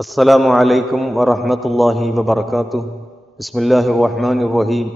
السلام عليكم ورحمة الله وبركاته بسم الله الرحمن الرحيم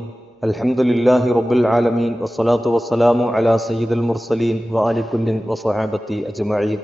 الحمد لله رب العالمين والصلاة والسلام على سيد المرسلين وآل كل وصحابتي أجمعين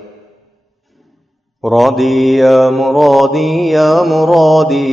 مرادي يا مرادي يا مرادي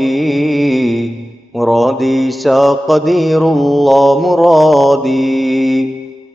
مرادي شاء قدير الله مرادي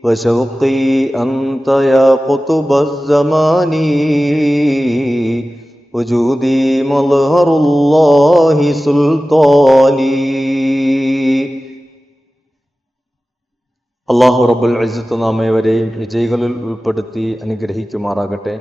وشوقي أنت يا قطب الزمان وجودي مظهر الله سلطاني അള്ളാഹു റബ്ബുൽ ഇസ്സത്ത് നാം ഏവരെയും വിജയികളിൽ ഉൾപ്പെടുത്തി അനുഗ്രഹിക്കുമാറാകട്ടെ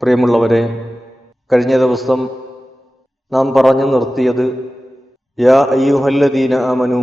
പ്രിയമുള്ളവരെ കഴിഞ്ഞ ദിവസം നാം പറഞ്ഞു നിർത്തിയത് യാ അയ്യുഹല്ലദീന അമനു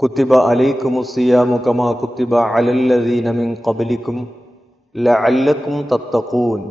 കുത്തിബ അലൈക്കുമുസിയാമു കമാ കുത്തിബ അലല്ലദീന മിൻ ഖബലിക്കും ലഅല്ലക്കും തത്തഖൂൻ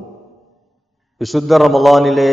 വിശുദ്ധ റമദാനിലെ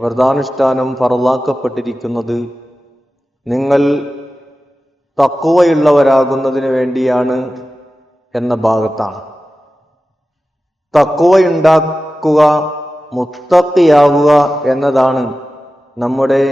വ്രതാനുഷ്ഠാനം ഫറലാക്കപ്പെട്ടിരിക്കുന്നത് നിങ്ങൾ തക്കുവയുള്ളവരാകുന്നതിന് വേണ്ടിയാണ് എന്ന ഭാഗത്താണ്. തക്കുവയുണ്ടാക്കുക മുത്തക്കിയാവുക എന്നതാണ് നമ്മുടെ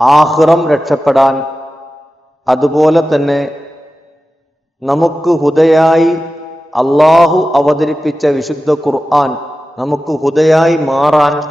ആഹ്റം രക്ഷപ്പെടാൻ. അതുപോലെ തന്നെ നമുക്ക് ഹുദയായി അള്ളാഹു അവതരിപ്പിച്ച വിശുദ്ധ ഖുർആൻ നമുക്ക് ഹുദയായി മാറാൻ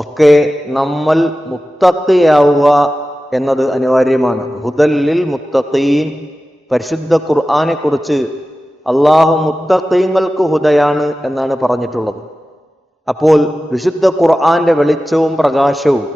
ഒക്കെ നമ്മൾ മുത്തത്തയാവുക എന്നത് അനിവാര്യമാണ്. ഹുദല്ലിൽ മുത്തഖീൻ. പരിശുദ്ധ ഖുർആാനെ കുറിച്ച് അള്ളാഹു മുത്തഖീങ്ങൾക്ക് ഹുദയാണ് എന്നാണ് പറഞ്ഞിട്ടുള്ളത്. അപ്പോൾ വിശുദ്ധ ഖുർആാന്റെ വെളിച്ചവും പ്രകാശവും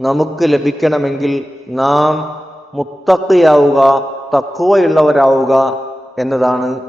നമുക്ക് ലഭിക്കണമെങ്കിൽ നാം മുത്തത്തയാവുക തക്കുവയുള്ളവരാവുക എന്നതാണ്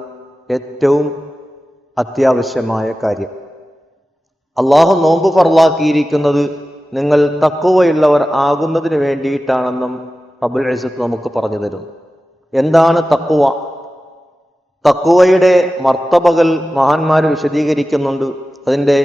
ഏറ്റവും അത്യാവശ്യമായ കാര്യം. അള്ളാഹു നോമ്പ് ഫർലാക്കിയിരിക്കുന്നത് നിങ്ങൾ തക്കുവയുള്ളവർ ആകുന്നതിന് വേണ്ടിയിട്ടാണെന്നും റബുൽ ഇസത്ത് നമുക്ക് പറഞ്ഞു തരുന്നു എന്താണ് തക്കുവ? തക്കുവയുടെ മർത്തബകൾ മഹാന്മാർ വിശദീകരിക്കുന്നുണ്ട്. അതിന്റെ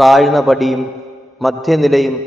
താഴ്ന്ന പടിയും മധ്യനിലയും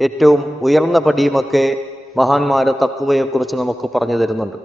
ഏറ്റവും ഉയർന്ന പടിയുമൊക്കെ മഹാന്മാർ തക്കുവയെക്കുറിച്ച് നമുക്ക് പറഞ്ഞു തരുന്നുണ്ട്.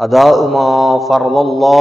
അതാ ഉമാ ഫർവല്ലാ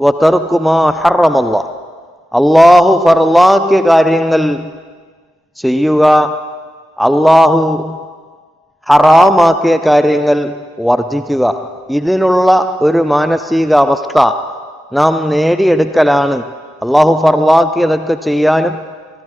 വതർക്കുമാ ഹറമല്ലാ അള്ളാഹു ഫർലാക്കിയ കാര്യങ്ങൾ ചെയ്യുക അള്ളാഹു ഹറാമാക്കിയ കാര്യങ്ങൾ വർജിക്കുക. ഇതിനുള്ള ഒരു മാനസിക അവസ്ഥ നാം നേടിയെടുക്കലാണ്. അള്ളാഹു ഫർലാക്കിയതൊക്കെ ചെയ്യാനും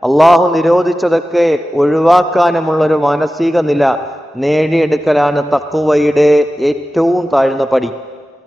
അള്ളാഹു നിരോധിച്ചതൊക്കെ ഒഴിവാക്കാനുമുള്ള ഒരു മാനസിക നില നേടിയെടുക്കലാണ് തക്കുവയുടെ ഏറ്റവും താഴ്ന്ന പടി.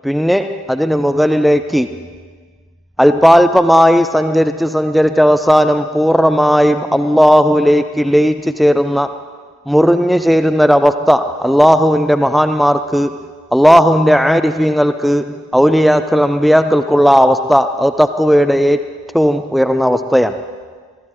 പിന്നെ അതിന് മുകളിലേക്ക് അല്പാൽപമായി സഞ്ചരിച്ച് സഞ്ചരിച്ച് അവസാനം പൂർണമായും അള്ളാഹുവിലേക്ക് ലയിച്ചു ചേരുന്ന മുറിഞ്ഞു ചേരുന്ന ഒരവസ്ഥ അള്ളാഹുവിന്റെ മഹാന്മാർക്ക് അള്ളാഹുവിന്റെ ആരിഫ്യങ്ങൾക്ക് ഔലിയാക്കൾ അമ്പിയാക്കൾക്കുള്ള അവസ്ഥ അത് തക്കുവയുടെ ഏറ്റവും ഉയർന്ന അവസ്ഥയാണ്.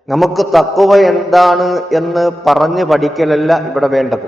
നമുക്ക് തക്കുവ എന്താണ് എന്ന് പറഞ്ഞ് പഠിക്കലല്ല ഇവിടെ വേണ്ടത്.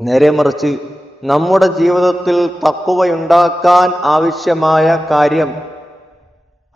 നേരെ മറിച്ച് നമ്മുടെ ജീവിതത്തിൽ തക്കുവയുണ്ടാക്കാൻ ആവശ്യമായ കാര്യം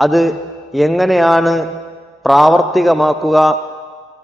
അത് എങ്ങനെയാണ് പ്രാവർത്തികമാക്കുക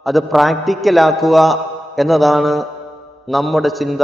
അത് പ്രാക്ടിക്കലാക്കുക എന്നതാണ് നമ്മുടെ ചിന്ത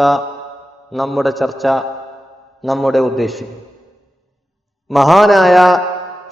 നമ്മുടെ ചർച്ച നമ്മുടെ ഉദ്ദേശ്യം. മഹാനായ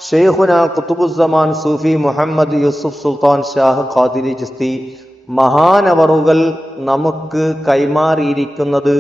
ഷെയ്ഖുന കുത്തുബുസമാൻ സൂഫി മുഹമ്മദ് യൂസുഫ് സുൽത്താൻ ഷാഹ് ഖാദിരി ജിസ്തി മഹാനവറുകൾ നമുക്ക് കൈമാറിയിരിക്കുന്നത്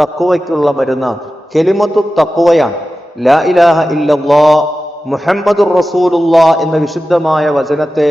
തക്കുവയ്ക്കുള്ള മരുന്നാണ്. കെലിമത്തു തക്കുവയാണ് ലാ ഇലാഹ ഇല്ലല്ലാ മുഹമ്മദുർ റസൂലുള്ള എന്ന വിശുദ്ധമായ വചനത്തെ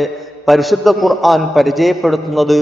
പരിശുദ്ധ ഖുർആൻ പരിചയപ്പെടുത്തുന്നത്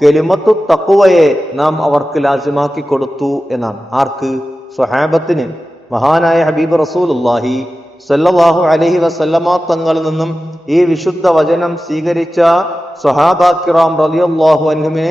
കെലിമത്തു തഖ്വയെ നാം അവർക്ക് ലാജ്യമാക്കി കൊടുത്തു എന്നാണ്. ആർക്ക്? സ്വഹാബത്തിന്. മഹാനായ ഹബീബ് റസൂലുള്ളാഹി സല്ലല്ലാഹു അലൈഹി വസല്ലമ തങ്ങളിൽ നിന്നും ഈ വിശുദ്ധ വചനം സ്വീകരിച്ച സ്വഹാബാക്കിറാം റളിയല്ലാഹു അൻഹുവിനെ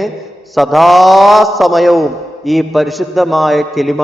സദാസമയവും ഈ പരിശുദ്ധമായ കെലിമ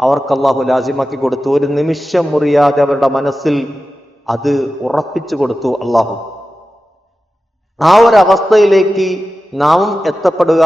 അവർക്ക് അള്ളാഹു ലാസിമാക്കി കൊടുത്തു. ഒരു നിമിഷം മുറിയാതെ അവരുടെ മനസ്സിൽ അത് ഉറപ്പിച്ചു കൊടുത്തു അള്ളാഹു ആ ഒരു അവസ്ഥയിലേക്ക് നാം എത്തപ്പെടുക.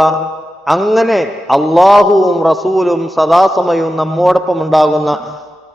അങ്ങനെ അള്ളാഹുവും റസൂലും സദാസമയവും നമ്മോടൊപ്പം ഉണ്ടാകുന്ന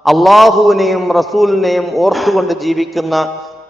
അള്ളാഹുവിനെയും റസൂലിനെയും ഓർത്തുകൊണ്ട് ജീവിക്കുന്ന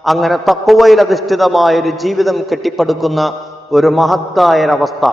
അങ്ങനെ തക്കുവയിൽ അധിഷ്ഠിതമായ ഒരു ജീവിതം കെട്ടിപ്പടുക്കുന്ന ഒരു മഹത്തായ ഒരവസ്ഥ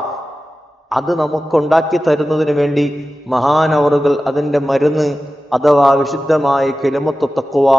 അത് നമുക്കുണ്ടാക്കി തരുന്നതിന് വേണ്ടി മഹാനവറുകൾ അതിന്റെ മരുന്ന് അഥവാ വിശുദ്ധമായ കെലിമത്തു തക്കുവ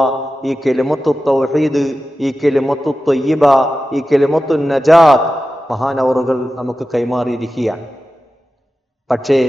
ഈ കെലിമത്തു തൗഹീദ് ഈ കെലിമത്തു തൊയ്യബ ഈ കെലിമത്തു നജാത്ത് മഹാനവറുകൾ നമുക്ക് കൈമാറിയിരിക്കുകയാണ്. പക്ഷേ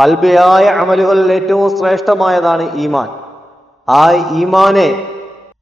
കൽബയായ അമലുകളിൽ ഏറ്റവും ശ്രേഷ്ഠമായതാണ് ഈമാൻ. ആ ഈമാനെ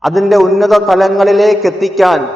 അതിന്റെ ഉന്നത തലങ്ങളിലേക്ക് എത്തിക്കാൻ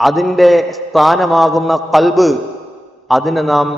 അതിന്റെ സ്ഥാനമാകുന്ന കൽബ് അതിനെ നാം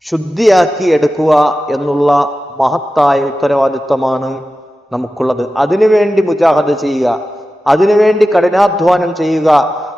ശുദ്ധിയാക്കി എടുക്കുക എന്നുള്ള മഹത്തായ ഉത്തരവാദിത്വമാണ് നമുക്കുള്ളത്. അതിനുവേണ്ടി മുജാഹദ ചെയ്യുക അതിനുവേണ്ടി കഠിനാധ്വാനം ചെയ്യുക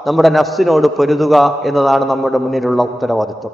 നമ്മുടെ നഫ്സിനോട് പൊരുതുക എന്നതാണ് നമ്മുടെ മുന്നിലുള്ള ഉത്തരവാദിത്വം.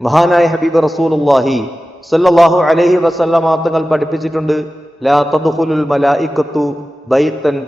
മഹാനായ ഹബീബ് റസൂലുള്ളാഹി സല്ലാഹു അലഹി വസല്ലമ തങ്ങൾ പഠിപ്പിച്ചിട്ടുണ്ട്. ലാ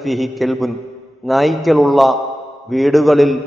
ഫിഹി വീടുകളിൽ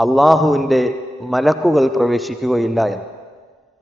അള്ളാഹുവിന്റെ മലക്കുകൾ പ്രവേശിക്കുകയില്ല എന്ന്.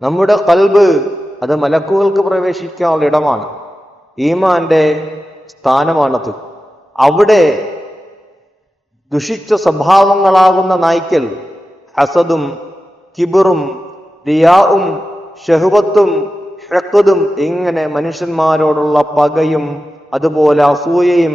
നമ്മുടെ കൽബ് അത് മലക്കുകൾക്ക് പ്രവേശിക്കാനുള്ള ഇടമാണ്. ഈമാന്റെ സ്ഥാനമാണത്. അവിടെ ദുഷിച്ച സ്വഭാവങ്ങളാകുന്ന നായ്ക്കൽ ഹസദും കിബറും റിയാവും ഷഹുവത്തും ഹെക്കതും ഇങ്ങനെ മനുഷ്യന്മാരോടുള്ള പകയും അതുപോലെ അസൂയയും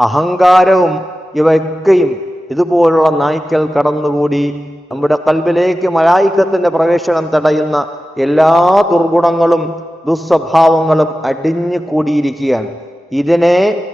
അഹങ്കാരവും ഇവയൊക്കെയും ഇതുപോലുള്ള നായ്ക്കൾ കടന്നുകൂടി നമ്മുടെ കൽബിലേക്ക് മലായിക്കത്തിന്റെ പ്രവേശനം തടയുന്ന എല്ലാ ദുർഗുണങ്ങളും ദുസ്വഭാവങ്ങളും അടിഞ്ഞു കൂടിയിരിക്കുകയാണ്. ഇതിനെ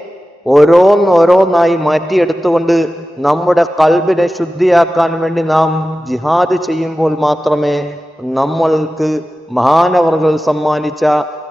ഓരോന്നോരോന്നായി മാറ്റിയെടുത്തുകൊണ്ട് നമ്മുടെ കൽബിനെ ശുദ്ധിയാക്കാൻ വേണ്ടി നാം ജിഹാദ് ചെയ്യുമ്പോൾ മാത്രമേ നമ്മൾക്ക് മഹാനവറുകൾ സമ്മാനിച്ച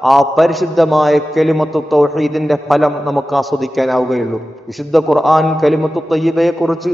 ആ പരിശുദ്ധമായ കെലിമത്തു തൗഹീദിന്റെ ഫലം നമുക്ക് ആസ്വദിക്കാനാവുകയുള്ളൂ. വിശുദ്ധ ഖുർആൻ കലിമത്തു തയ്യബയെ കുറിച്ച്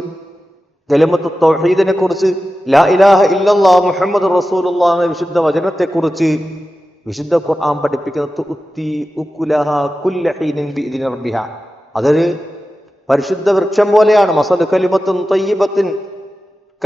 കലിമത്തു തൗഹീദിനെ കുറിച്ച് ലാ ഇലാഹ ഇല്ലല്ലാ മുഹമ്മദ് റസൂൽ എന്ന വിശുദ്ധ വചനത്തെ കുറിച്ച് വിശുദ്ധ ഖുർആൻ പഠിപ്പിക്കുന്നത് അതൊരു പരിശുദ്ധ വൃക്ഷം പോലെയാണ്. മസദ് കലിമത്തും തൊയ്യബത്തിൻ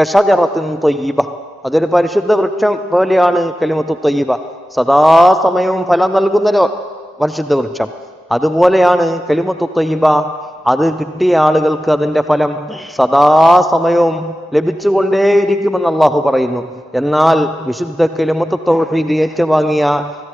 കഷജറത്തിൻ തൊയ്യബ. അതൊരു പരിശുദ്ധ വൃക്ഷം പോലെയാണ് കലിമത്തു തൊയ്യബ. സദാസമയവും ഫലം നൽകുന്ന പരിശുദ്ധ വൃക്ഷം. അതുപോലെയാണ് കലിമത്തു തൊയ്യബ അത് കിട്ടിയ ആളുകൾക്ക് അതിന്റെ ഫലം സദാസമയവും ലഭിച്ചുകൊണ്ടേയിരിക്കുമെന്ന് അള്ളാഹു പറയുന്നു. എന്നാൽ വിശുദ്ധ കലിമത്തു തൗഹീദ് ഏറ്റുവാങ്ങിയ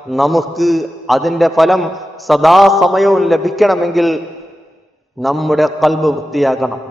നമുക്ക് അതിന്റെ ഫലം സദാസമയവും ലഭിക്കണമെങ്കിൽ നമ്മുടെ കൽബ് വൃത്തിയാക്കണം.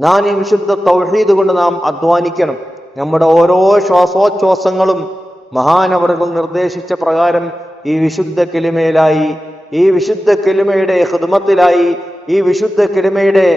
നാം ഈ വിശുദ്ധ തൗഹീദ് കൊണ്ട് നാം അധ്വാനിക്കണം. നമ്മുടെ ഓരോ ശ്വാസോച്ഛ്വാസങ്ങളും മഹാനവറുകൾ നിർദ്ദേശിച്ച പ്രകാരം ഈ വിശുദ്ധ കിളിമയിലായി ഈ വിശുദ്ധ കിളിമയുടെ ഹൃദമത്തിലായി ഈ വിശുദ്ധ കിളിമയുടെ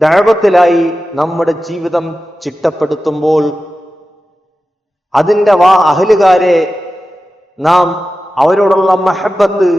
ദഴവത്തിലായി നമ്മുടെ ജീവിതം ചിട്ടപ്പെടുത്തുമ്പോൾ അതിന്റെ വാ അഹലുകാരെ നാം അവരോടുള്ള മഹബത്ത്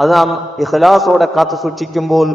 അത് നാം ഇഖ്ലാസോടെ കാത്തു സൂക്ഷിക്കുമ്പോൾ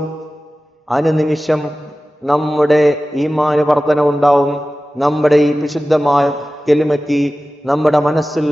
അനുനിമിഷം നമ്മുടെ ഈ വർധന ഉണ്ടാവും. നമ്മുടെ ഈ വിശുദ്ധമായ കെലിമയ്ക്ക് നമ്മുടെ മനസ്സിൽ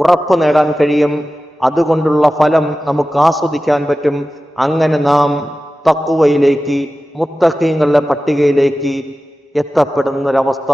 ഉറപ്പ് നേടാൻ കഴിയും. അതുകൊണ്ടുള്ള ഫലം നമുക്ക് ആസ്വദിക്കാൻ പറ്റും. അങ്ങനെ നാം തക്കുവയിലേക്ക് മുത്തക്കീങ്ങളുടെ പട്ടികയിലേക്ക് എത്തപ്പെടുന്ന ഒരവസ്ഥ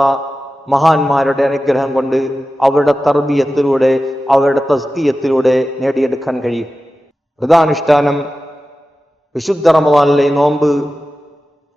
മഹാന്മാരുടെ അനുഗ്രഹം കൊണ്ട് അവരുടെ തർബീയത്തിലൂടെ അവരുടെ തസ്കീയത്തിലൂടെ നേടിയെടുക്കാൻ കഴിയും. വ്രതാനുഷ്ഠാനം വിശുദ്ധ റമദാനിലെ നോമ്പ്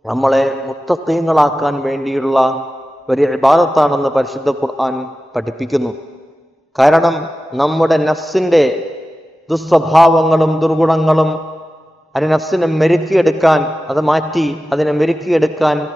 നമ്മളെ മുത്തത്തീങ്ങളാക്കാൻ വേണ്ടിയുള്ള ഒരു ഇബാദത്താണെന്ന് പരിശുദ്ധ ഖുർആൻ പഠിപ്പിക്കുന്നു. കാരണം നമ്മുടെ നഫ്സിന്റെ ദുസ്വഭാവങ്ങളും ദുർഗുണങ്ങളും അതിനെ നഫ്സിനെ മെരുക്കിയെടുക്കാൻ അത് മാറ്റി അതിനെ മെരുക്കിയെടുക്കാൻ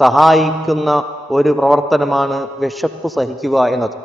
സഹായിക്കുന്ന ഒരു പ്രവർത്തനമാണ് വിശപ്പ് സഹിക്കുക എന്നത്.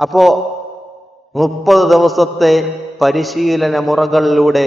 അപ്പോ മുപ്പത് ദിവസത്തെ പരിശീലന മുറകളിലൂടെ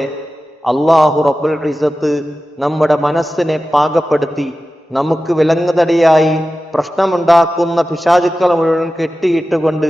അള്ളാഹു റബ്ബുൽ ഇസത്ത് നമ്മുടെ മനസ്സിനെ പാകപ്പെടുത്തി നമുക്ക് വിലങ്ങുതടിയായി പ്രശ്നമുണ്ടാക്കുന്ന പിശാചുക്കൾ മുഴുവൻ കെട്ടിയിട്ടുകൊണ്ട്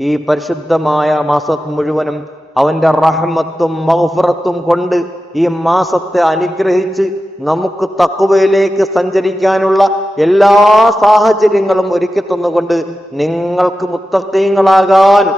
ഈ പരിശുദ്ധമായ മാസം മുഴുവനും അവന്റെ റഹ്മത്തും മൗഫറത്തും കൊണ്ട് ഈ മാസത്തെ അനുഗ്രഹിച്ച് നമുക്ക് തക്കുവയിലേക്ക് സഞ്ചരിക്കാനുള്ള എല്ലാ സാഹചര്യങ്ങളും ഒരുക്കി തന്നുകൊണ്ട് നിങ്ങൾക്ക് മുത്തക്കീങ്ങളാകാൻ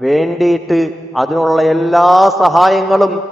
വേണ്ടിയിട്ട് അതിനുള്ള എല്ലാ സഹായങ്ങളും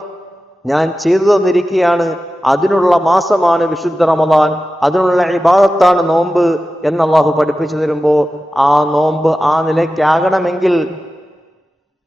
ഞാൻ ചെയ്തു തന്നിരിക്കുകയാണ്. അതിനുള്ള മാസമാണ് വിശുദ്ധ റമദാൻ. അതിനുള്ള ഇബാദത്താണ് നോമ്പ് എന്ന് അള്ളാഹു പഠിപ്പിച്ചു തരുമ്പോൾ ആ നോമ്പ് ആ നിലയ്ക്കാകണമെങ്കിൽ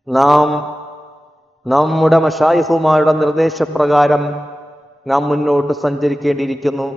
നാം നമ്മുടെ മഷായിഫുമാരുടെ നിർദ്ദേശപ്രകാരം നാം മുന്നോട്ട് സഞ്ചരിക്കേണ്ടിയിരിക്കുന്നു.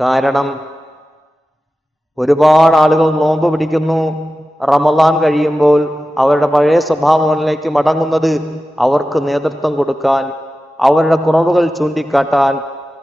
കാരണം ഒരുപാട് ആളുകൾ നോമ്പ് പിടിക്കുന്നു. റമദാൻ കഴിയുമ്പോൾ അവരുടെ പഴയ സ്വഭാവങ്ങളിലേക്ക് മടങ്ങുന്നത് അവർക്ക് നേതൃത്വം കൊടുക്കാൻ അവരുടെ കുറവുകൾ ചൂണ്ടിക്കാട്ടാൻ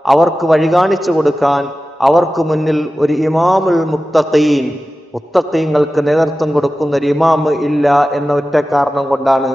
അവർക്ക് വഴികാണിച്ചു കൊടുക്കാൻ അവർക്ക് മുന്നിൽ ഒരു ഇമാമുൽ മുത്തഖീൻ മുത്തഖീങ്ങൾക്ക് നേതൃത്വം കൊടുക്കുന്ന ഒരു ഇമാമ് ഇല്ല എന്ന ഒറ്റ കാരണം കൊണ്ടാണ്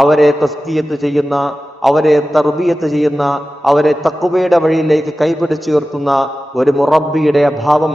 അവരെ തസ്കിയത്ത് ചെയ്യുന്ന അവരെ തർബീയത്ത് ചെയ്യുന്ന അവരെ തക്കുവയുടെ വഴിയിലേക്ക് കൈപിടിച്ചുയർത്തുന്ന ഒരു മുറബിയുടെ അഭാവം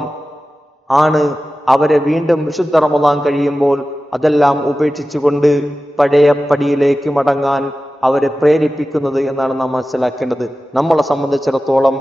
ആണ് അവരെ വീണ്ടും വിശുദ്ധ റമദാൻ കഴിയുമ്പോൾ അതെല്ലാം ഉപേക്ഷിച്ചുകൊണ്ട് പഴയ പടിയിലേക്ക് മടങ്ങാൻ അവരെ പ്രേരിപ്പിക്കുന്നത് എന്നാണ് നാം മനസ്സിലാക്കേണ്ടത്. നമ്മളെ സംബന്ധിച്ചിടത്തോളം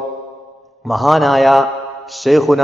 മഹാനായ ഷെയ്ഹുന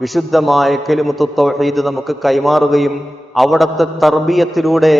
വിശുദ്ധമായ കെലിമുത്തു തൗഹീദ് നമുക്ക് കൈമാറുകയും അവിടുത്തെ തർബീയത്തിലൂടെ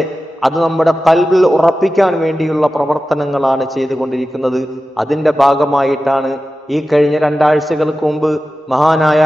അത് നമ്മുടെ കൽബിൽ ഉറപ്പിക്കാൻ വേണ്ടിയുള്ള പ്രവർത്തനങ്ങളാണ് ചെയ്തുകൊണ്ടിരിക്കുന്നത്. അതിന്റെ ഭാഗമായിട്ടാണ് ഈ കഴിഞ്ഞ രണ്ടാഴ്ചകൾക്ക് മുമ്പ് മഹാനായ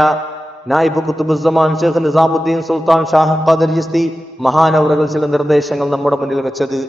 നായിബ് കുത്തുബുസമാൻ ഷെയ്ഖ് നിസാമുദ്ദീൻ സുൽത്താൻ ഷാഹ് ഖാദർ ജിസ്തി മഹാനവറുകൾ ചില നിർദ്ദേശങ്ങൾ നമ്മുടെ മുന്നിൽ വെച്ചത്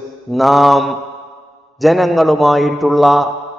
നാം ജനങ്ങളുമായിട്ടുള്ള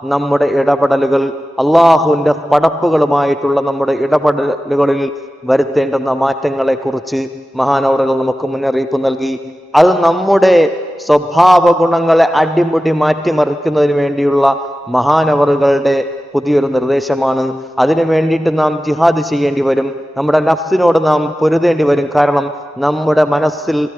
നമ്മുടെ ഇടപെടലുകൾ അള്ളാഹുവിന്റെ പടപ്പുകളുമായിട്ടുള്ള നമ്മുടെ ഇടപെടലുകളിൽ വരുത്തേണ്ടുന്ന മാറ്റങ്ങളെ കുറിച്ച് മഹാനവറുകൾ നമുക്ക് മുന്നറിയിപ്പ് നൽകി. അത് നമ്മുടെ സ്വഭാവ ഗുണങ്ങളെ അടിമുടി മാറ്റിമറിക്കുന്നതിന് വേണ്ടിയുള്ള മഹാനവറുകളുടെ പുതിയൊരു നിർദ്ദേശമാണ്. അതിനു വേണ്ടിയിട്ട് നാം ജിഹാദ് ചെയ്യേണ്ടി വരും. നമ്മുടെ നഫ്സിനോട് നാം പൊരുതേണ്ടി വരും. കാരണം നമ്മുടെ മനസ്സിൽ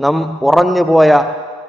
നാം ഉറഞ്ഞുപോയ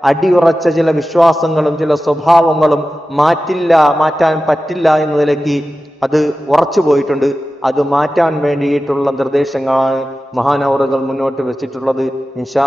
അടിയുറച്ച ചില വിശ്വാസങ്ങളും ചില സ്വഭാവങ്ങളും മാറ്റില്ല മാറ്റാൻ പറ്റില്ല എന്നതിലേക്ക് അത് ഉറച്ചു പോയിട്ടുണ്ട്. അത് മാറ്റാൻ വേണ്ടിയിട്ടുള്ള നിർദ്ദേശങ്ങളാണ് മഹാനവറുകൾ മുന്നോട്ട് വെച്ചിട്ടുള്ളത്. ഇൻഷാ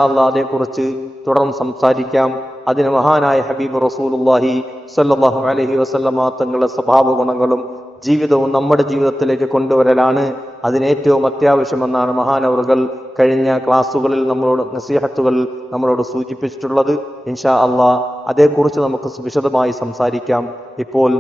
തുടർന്ന് സംസാരിക്കാം. അതിന് മഹാനായ ഹബീബ് റസൂലുല്ലാഹി സല്ലാഹു അലൈഹി വസല്ലമ തങ്ങളുടെ സ്വഭാവ ഗുണങ്ങളും ജീവിതവും നമ്മുടെ ജീവിതത്തിലേക്ക് കൊണ്ടുവരലാണ്. അതിന് ഏറ്റവും അത്യാവശ്യമെന്നാണ് മഹാനവറുകൾ കഴിഞ്ഞ ക്ലാസ്സുകളിൽ നമ്മളോട് നസീഹത്തുകൾ നമ്മളോട് സൂചിപ്പിച്ചിട്ടുള്ളത്. ഇൻഷാ അള്ളാ അതേക്കുറിച്ച് നമുക്ക് വിശദമായി സംസാരിക്കാം. ഇപ്പോൾ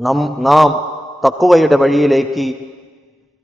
നം നാം തക്കുവയുടെ വഴിയിലേക്ക്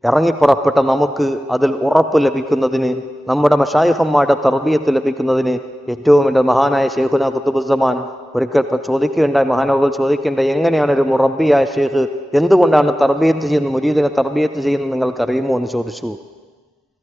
ഇറങ്ങിപ്പുറപ്പെട്ട നമുക്ക് അതിൽ ഉറപ്പ് ലഭിക്കുന്നതിന് നമ്മുടെ മഷായുഹന്മാരുടെ തർബീയത്ത് ലഭിക്കുന്നതിന് ഏറ്റവും എന്റെ മഹാനായ ഷെയ്ഖുന കുത്തുബുസമാൻ ഒരിക്കൽ ചോദിക്കുകയുണ്ടായി മഹാനവകൾ ചോദിക്കേണ്ട എങ്ങനെയാണ് ഒരു മുറബിയായ ഷെയ്ഖ് എന്തുകൊണ്ടാണ് തർബീയത്ത് ചെയ്യുന്നത് മുരീദിനെ തർബീയത്ത് ചെയ്യുന്നത് നിങ്ങൾക്ക് അറിയുമോ എന്ന് ചോദിച്ചു.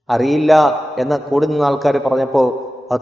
അറിയില്ല എന്ന കൂടി നിന്ന ആൾക്കാർ പറഞ്ഞപ്പോൾ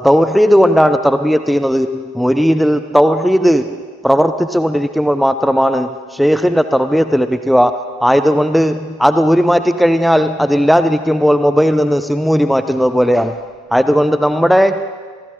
തൗഹീദ് കൊണ്ടാണ് തർബീയത്ത് ചെയ്യുന്നത്. മുരീദിൽ തൗഹീദ് പ്രവർത്തിച്ചു കൊണ്ടിരിക്കുമ്പോൾ മാത്രമാണ് ഷെയ്ഖിന്റെ തർബീയത്ത് ലഭിക്കുക. ആയതുകൊണ്ട് അത് ഊരി മാറ്റിക്കഴിഞ്ഞാൽ അതില്ലാതിരിക്കുമ്പോൾ മൊബൈൽ നിന്ന് സിം ഊരി മാറ്റുന്നത് പോലെയാണ്. ആയതുകൊണ്ട് നമ്മുടെ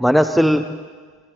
മനസ്സിൽ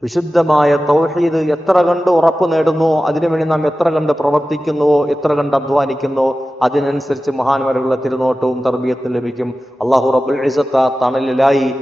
വിശുദ്ധമായ തൗഹീദ് എത്ര കണ്ട് ഉറപ്പ് നേടുന്നു അതിനുവേണ്ടി നാം എത്ര കണ്ട് പ്രവർത്തിക്കുന്നുവോ എത്ര കണ്ട് അധ്വാനിക്കുന്നുവോ അതിനനുസരിച്ച് മഹാന്മാരുള്ള തിരുനോട്ടവും തർബീയത്തും ലഭിക്കും. അള്ളാഹു റബുൽ ഇസത്ത തണലിലായി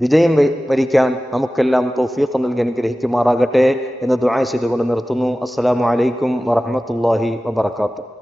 വിജയം വരിക്കാൻ നമുക്കെല്ലാം തൗഫീഖ് നൽകി അനുഗ്രഹിക്കുമാറാകട്ടെ എന്ന് ദുആ ചെയ്തുകൊണ്ട് നിർത്തുന്നു. അസ്സലാമു അലൈക്കും വറഹ്മത്തുള്ളാഹി വബറകാതുഹു.